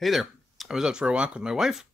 Hey there. I was out for a walk with my wife,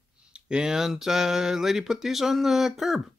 and uh, lady put these on the curb.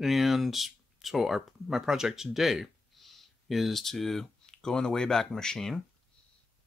And so our my project today is to go in the Wayback Machine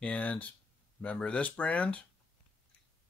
and remember this brand?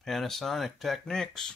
Panasonic Technics.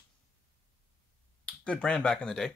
Good brand back in the day.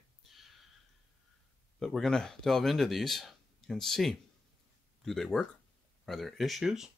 But we're going to delve into these and see do they work? Are there issues?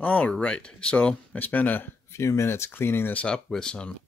All right, so I spent a few minutes cleaning this up with some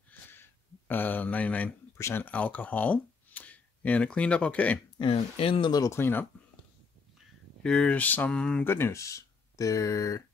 99% uh, alcohol, and it cleaned up okay. And in the little cleanup, here's some good news. There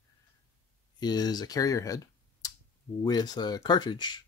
is a carrier head with a cartridge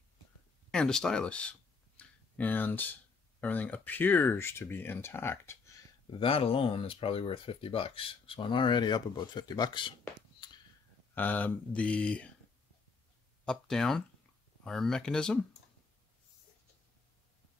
and a stylus, and everything appears to be intact. That alone is probably worth 50 bucks. So I'm already up about 50 bucks. Um, the up-down arm mechanism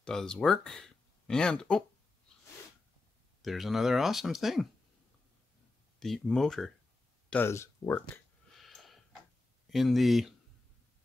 does work. And, oh, there's another awesome thing. The motor does work. In the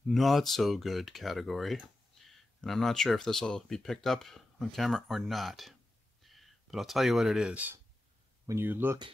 not so good category, and I'm not sure if this will be picked up on camera or not, but I'll tell you what it is. When you look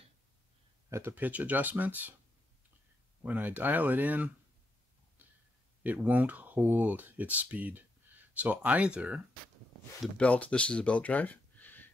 at the pitch adjustments, when I dial it in, it won't hold its speed. So either the belt, this is a belt drive,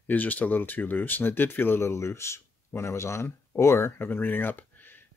is just a little too loose, and it did feel a little loose when I was on, or I've been reading up,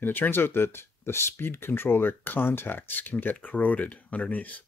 and it turns out that the speed controller contacts can get corroded underneath.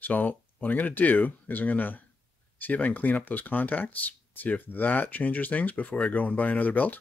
So what I'm going to do is I'm going to see if I can clean up those contacts, see if that changes things before I go and buy another belt.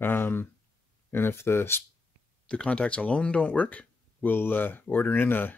Um, and if the the contacts alone don't work, we'll uh, order in a,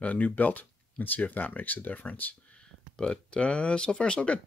a, new belt and see if that makes a difference. But uh, so far, so good.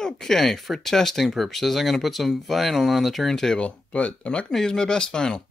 Okay, for testing purposes, I'm going to put some vinyl on the turntable, but I'm not going to use my best vinyl.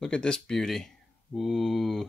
Look at this beauty. Ooh.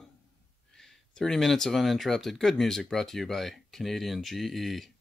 30 minutes of uninterrupted good music brought to you by Canadian GE.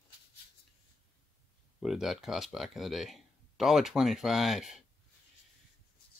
What did that cost back in the day? $1.25.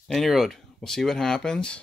Any road. We'll see what happens.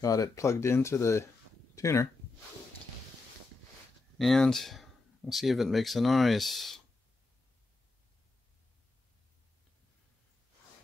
Got it plugged into the tuner. And we'll see if it makes a noise.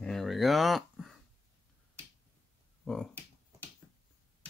There we go. We'll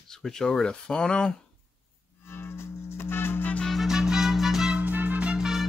switch over to phono.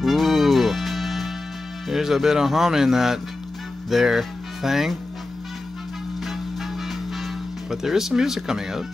Ooh, there's a bit of hum in that there thing. But there is some music coming out.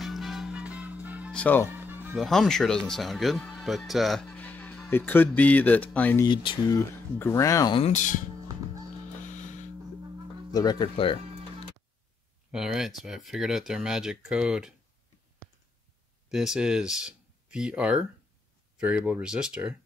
So, the hum sure doesn't sound good, but uh, it could be that I need to ground the record player. Alright, so I figured out their magic code. This is VR, variable resistor,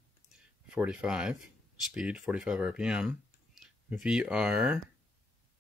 45, speed 45 RPM, VR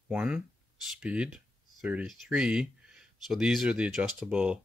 1, speed 33, so these are the adjustable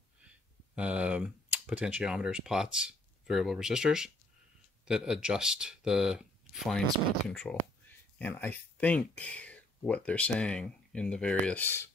um, potentiometers, pots, variable resistors that adjust the fine speed control. And I think what they're saying in the various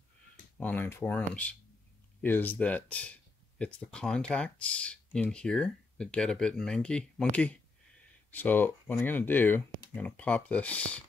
online forums is that it's the contacts in here that get a bit monkey. monkey. So what I'm going to do, I'm going to pop this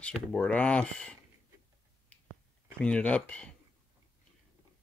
circuit board off, clean it up,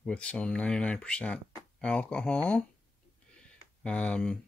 with some 99% alcohol. Um,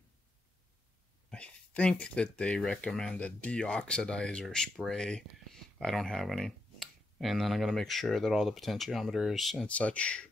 I think that they recommend a deoxidizer spray. I don't have any. And then I'm going to make sure that all the potentiometers and such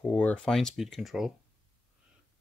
for fine speed control,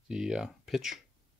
the uh, pitch,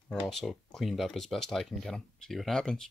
are also cleaned up as best I can get them. See what happens.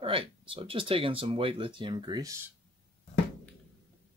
Alright, so I've just taken some white lithium grease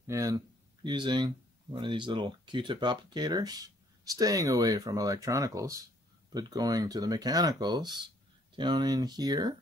and using one of these little Q-tip applicators, staying away from electronicals, but going to the mechanicals, down in here,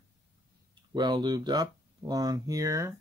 well lubed up along here,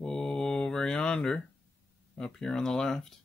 over yonder, up here on the left,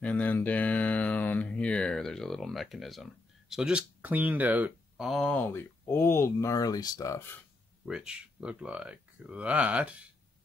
and then down here there's a little mechanism. So just cleaned out all the old gnarly stuff, which looked like that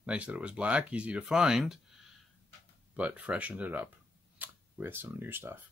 Nice that it was black, easy to find, but freshened it up with some new stuff.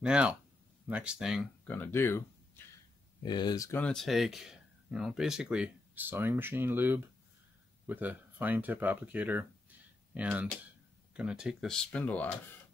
Now, next thing I'm gonna do is gonna take, you know, basically sewing machine lube with a fine tip applicator and gonna take this spindle off.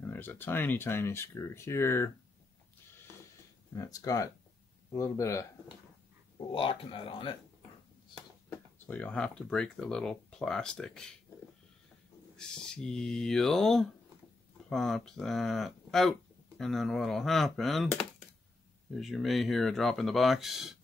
And there's a tiny, tiny screw here. And it's got a little bit of lock nut on it. So you'll have to break the little plastic seal, pop that out, and then what'll happen is you may hear a drop in the box,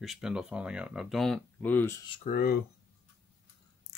your spindle falling out. Now don't lose screw.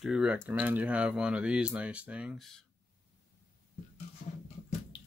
Do recommend you have one of these nice things.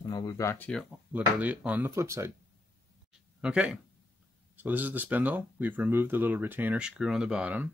And I'll be back to you literally on the flip side. Okay, so this is the spindle. We've removed the little retainer screw on the bottom.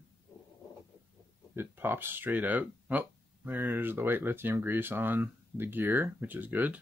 It pops straight out. Oh, there's the white lithium grease on the gear, which is good.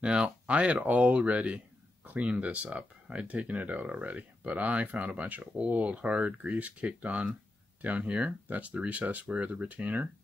Now, I had already cleaned this up. I'd taken it out already, but I found a bunch of old hard grease caked on down here. That's the recess where the retainer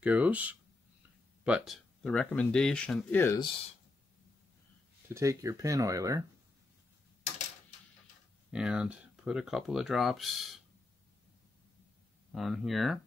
goes. But the recommendation is to take your pin oiler and put a couple of drops on here.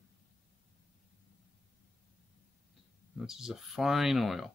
This is a fine oil.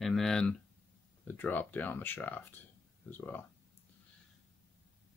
And then a drop down the shaft as well.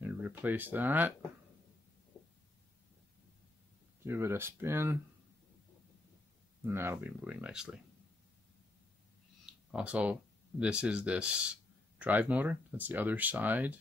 And replace that. Give it a spin. And that'll be moving nicely. Also, this is this drive motor. That's the other side.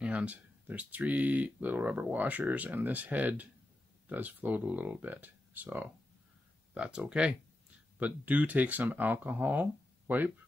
And there's three little rubber washers and this head does float a little bit. So that's okay. But do take some alcohol wipe,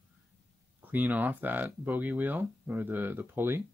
clean off that bogey wheel or the, the pulley,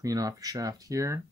clean off your shaft here,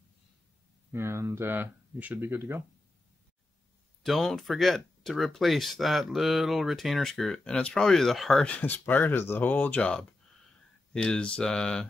and uh, you should be good to go. Don't forget to replace that little retainer screw. And it's probably the hardest part of the whole job is uh,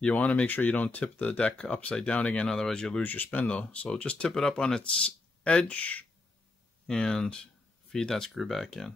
you want to make sure you don't tip the deck upside down again, otherwise you lose your spindle. So just tip it up on its edge and feed that screw back in.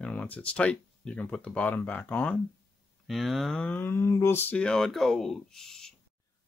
And once it's tight, you can put the bottom back on and we'll see how it goes.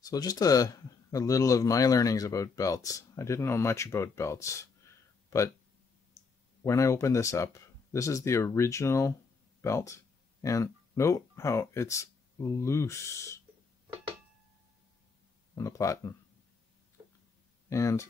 So just a, a little of my learnings about belts. I didn't know much about belts, but when I open this up, this is the original belt and note how it's loose on the platen. And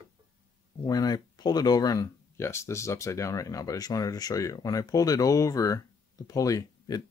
when I pulled it over, and yes, this is upside down right now, but I just wanted to show you. When I pulled it over the pulley, it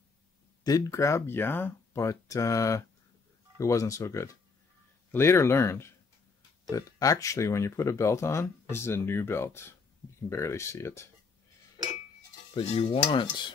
did grab, yeah, but uh, it wasn't so good. I later learned that actually when you put a belt on, this is a new belt. You can barely see it. But you want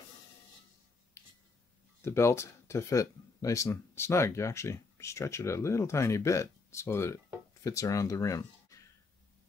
the belt to fit nice and snug. You actually stretch it a little tiny bit so that it fits around the rim.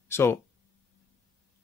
So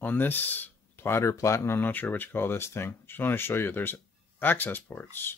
on this platter, platen, I'm not sure what you call this thing. Just want to show you there's access ports.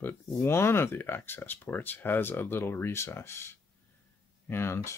But one of the access ports has a little recess. And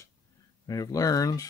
I have learned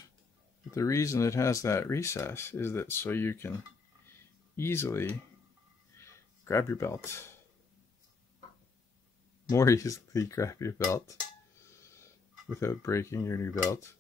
that the reason it has that recess is that so you can easily grab your belt. More easily grab your belt without breaking your new belt.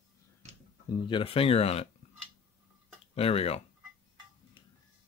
And you get a finger on it. There we go.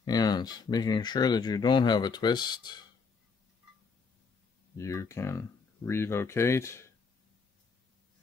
And making sure that you don't have a twist, you can relocate.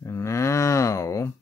And now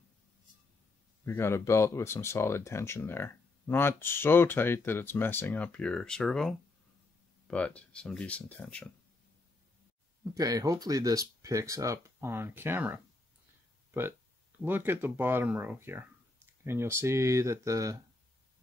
we got a belt with some solid tension there. Not so tight that it's messing up your servo, but some decent tension. Okay, hopefully this picks up on camera. But look at the bottom row here. And you'll see that the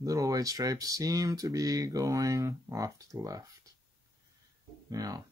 little white stripes seem to be going off to the left. Now,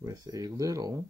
with a little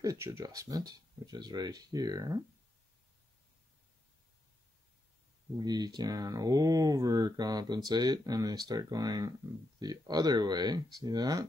pitch adjustment, which is right here, we can overcompensate and they start going the other way. See that?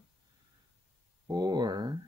Or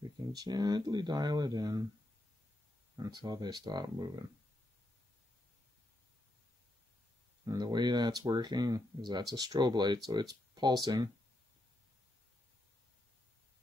we can gently dial it in until they stop moving. And the way that's working is that's a strobe light, so it's pulsing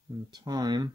in time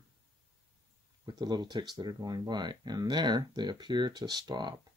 with the little ticks that are going by. And there, they appear to stop.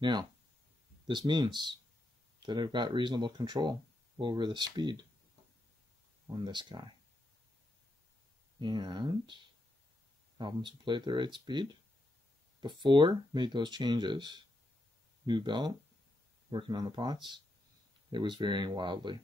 Now, this means that I've got reasonable control over the speed on this guy. And albums will play at the right speed. Before made those changes, new belt, working on the pots, it was varying wildly.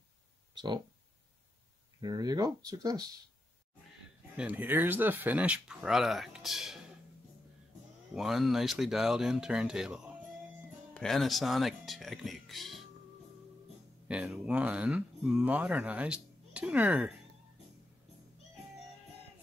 So there you go, success. And here's the finished product. One nicely dialed in turntable. Panasonic Technics. And one modernized tuner.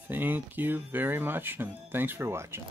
Thank you very much and thanks for watching.